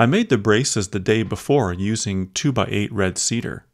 I made the braces the day before using 2x8 red cedar.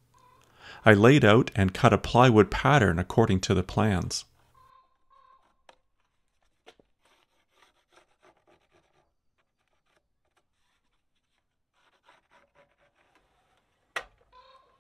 I laid out and cut a plywood pattern according to the plans.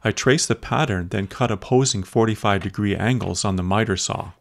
I traced the pattern, then cut opposing 45 degree angles on the miter saw.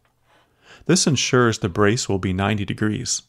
This ensures the brace will be 90 degrees.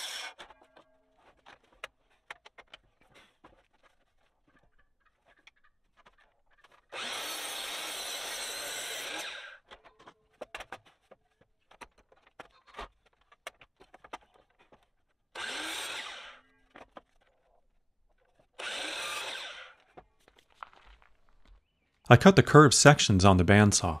I cut the curved sections on the bandsaw.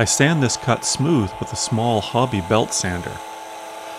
I sand this cut smooth with a small hobby belt sander.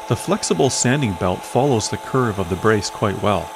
The flexible sanding belt follows the curve of the brace quite well.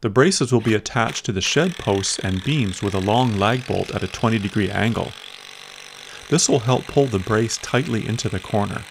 The braces will be attached to the shed posts and beams with a long lag bolt at a 20 degree angle. This will help pull the brace tightly into the corner.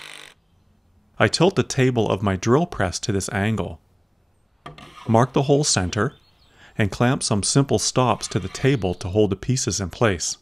I tilt the table of my drill press to this angle. Mark the hole center and clamp some simple stops to the table to hold the pieces in place.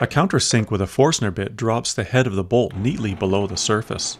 A countersink with a Forstner bit drops the head of the bolt neatly below the surface.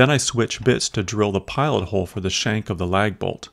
Then I switch bits to drill the pilot hole for the shank of the lag bolt.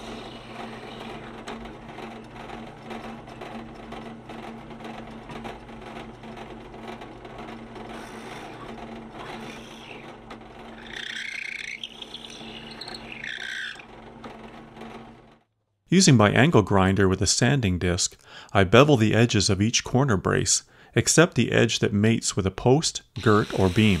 Using my angle grinder with a sanding disc, I bevel the edges of each corner brace, except the edge that mates with a post, girt, or beam,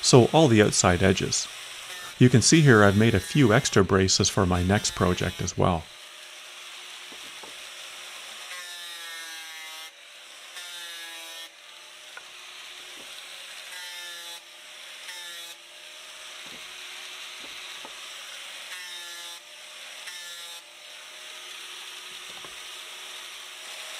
so all the outside edges. You can see here I've made a few extra braces for my next project as well.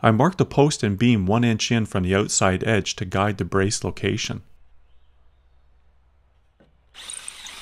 I mark the post and beam 1 inch in from the outside edge to guide the brace location.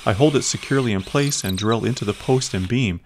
I hold it securely in place and drill into the post and beam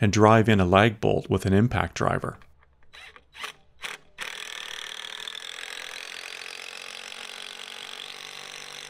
and drive in a lag bolt with an impact driver.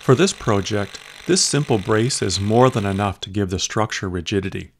For this project, this simple brace is more than enough to give the structure rigidity.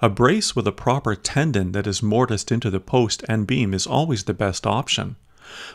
A brace with a proper tenon that is mortised into the post and beam is always the best option,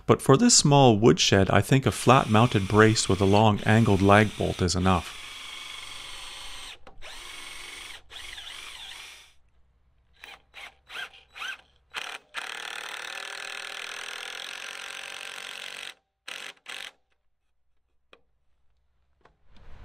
But for this small woodshed, I think a flat mounted brace with a long angled lag bolt is enough.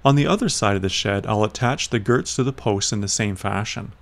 On the other side of the shed, I'll attach the girts to the posts in the same fashion.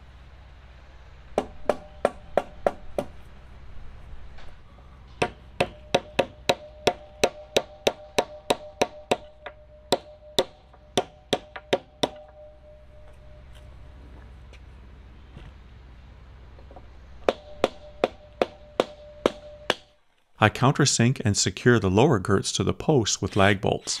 I countersink and secure the lower girts to the posts with lag bolts.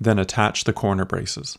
Then attach the corner braces.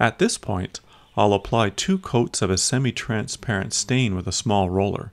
At this point, I'll apply two coats of a semi-transparent stain with a small roller.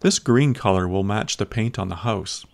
This green color will match the paint on the house.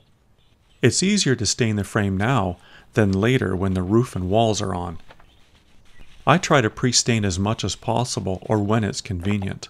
It's easier to stain the frame now than later when the roof and walls are on. I try to pre-stain as much as possible or when it's convenient.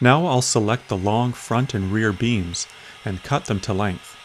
Now I'll select the long front and rear beams and cut them to length.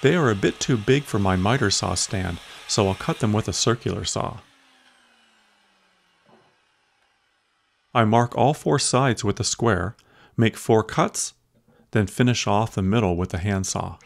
They are a bit too big for my miter saw stand, so I'll cut them with a circular saw. I mark all four sides with a square, make four cuts, then finish off the middle with a handsaw.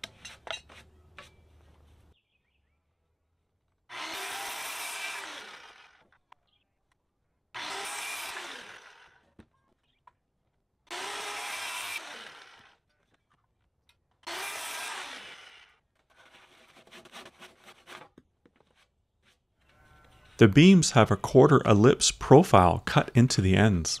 The beams have a quarter ellipse profile cut into the ends.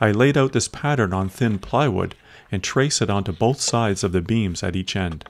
I laid out this pattern on thin plywood and trace it onto both sides of the beams at each end.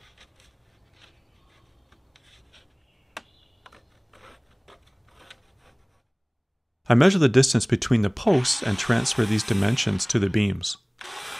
I measure the distance between the posts and transfer these dimensions to the beams.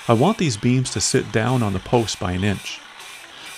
I want these beams to sit down on the post by an inch.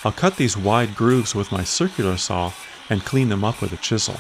I'll cut these wide grooves with my circular saw and clean them up with a chisel.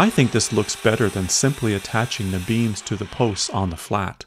I think this looks better than simply attaching the beams to the posts on the flat,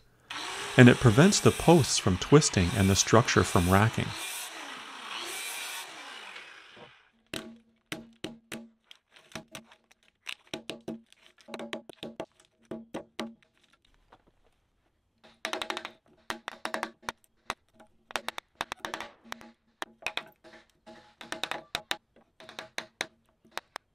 and it prevents the posts from twisting and the structure from racking.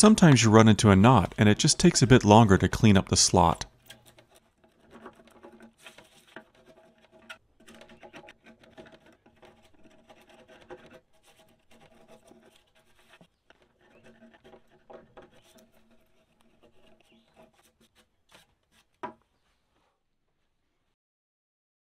Sometimes you run into a knot and it just takes a bit longer to clean up the slot.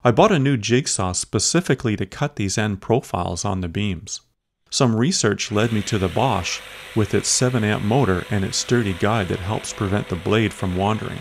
I bought a new jigsaw specifically to cut these end profiles on the beams. Some research led me to the Bosch with its 7 amp motor and its sturdy guide that helps prevent the blade from wandering.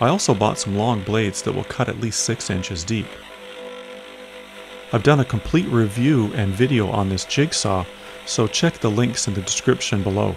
I also bought some long blades that will cut at least 6 inches deep. I've done a complete review and video on this jigsaw, so check the links in the description below.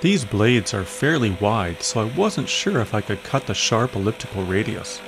These blades are fairly wide, so I wasn't sure if I could cut the sharp elliptical radius.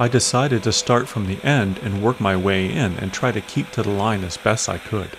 I decided to start from the end and work my way in and try to keep to the line as best I could.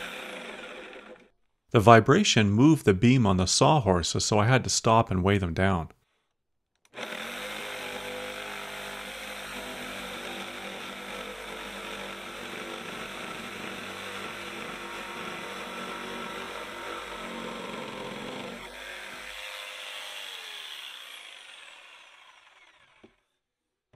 The vibration moved the beam on the sawhorses, so I had to stop and weigh them down.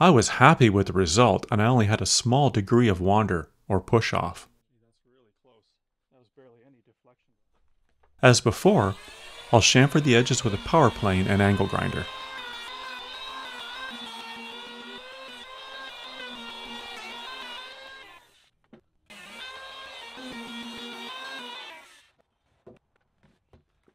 I was happy with the result and I only had a small degree of wander or push off. As before, I'll chamfer the edges with a power plane and angle grinder.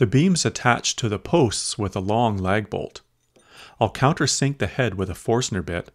The beam's attached to the posts with a long lag bolt. I'll countersink the head with a Forstner bit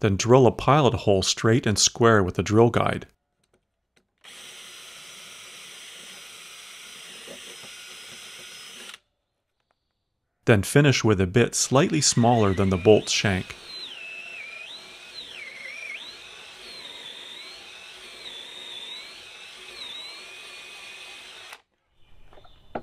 Then drill a pilot hole straight and square with a drill guide. Then finish with a bit slightly smaller than the bolt shank.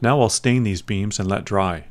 Now I'll stain these beams and let dry.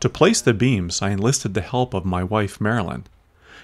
To place the beams, I enlisted the help of my wife Marilyn.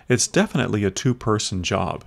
It's definitely a two person job.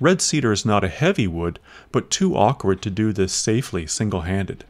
Red cedar is not a heavy wood, but too awkward to do this safely single handed.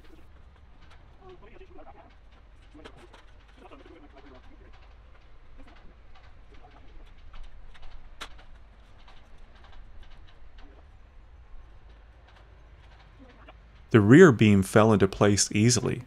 The rear beam fell into place easily,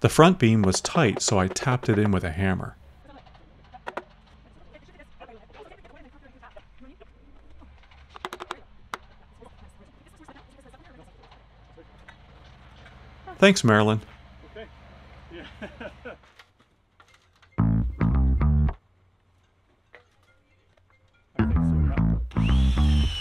The front beam was tight, so I tapped it in with a hammer. Thanks, Marilyn.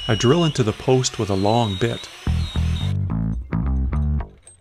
I drill into the post with a long bit.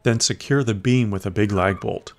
Then secure the beam with a big lag bolt.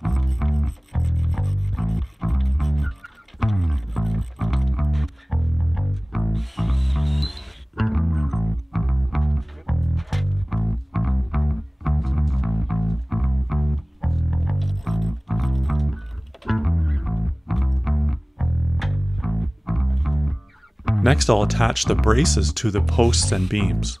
Next I'll attach the braces to the posts and beams.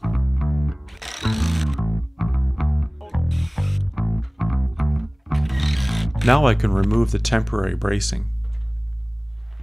Now I can remove the temporary bracing.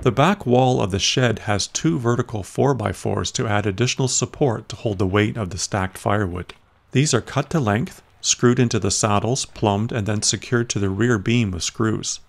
The back wall of the shed has two vertical 4x4s to add additional support to hold the weight of the stacked firewood. These are cut to length, screwed into the saddles, plumbed, and then secured to the rear beam with screws.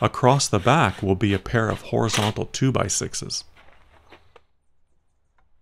Across the back will be a pair of horizontal 2x6s.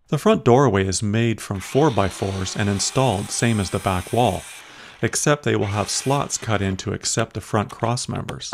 The front doorway is made from 4x4s and installed same as the back wall, except they will have slots cut in to accept the front cross members.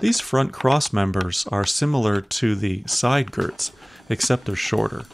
These front cross members are similar to the side girts, except they're shorter.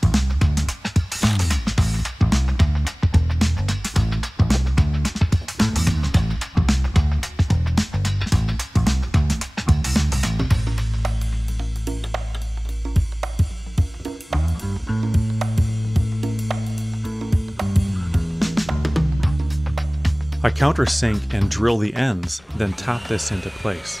Countersink and drill the ends, then tap this into place.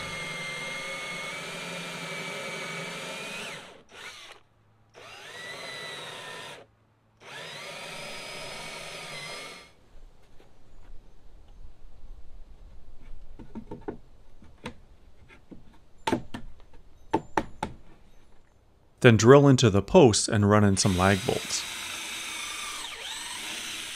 Then drill into the posts and run in some lag bolts.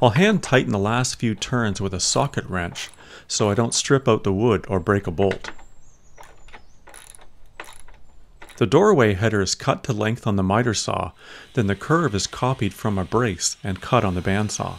I'll hand tighten the last few turns with a socket wrench so I don't strip out the wood or break a bolt. The doorway header is cut to length on the miter saw, then the curve is copied from a brace and cut on the bandsaw.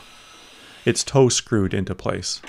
It's toe screwed into place.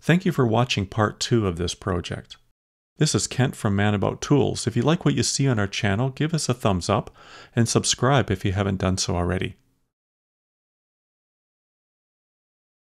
Thank you for watching part 2 of this project. This is Kent from Man About Tools. If you like what you see on our channel, give us a thumbs up and subscribe if you haven't done so already.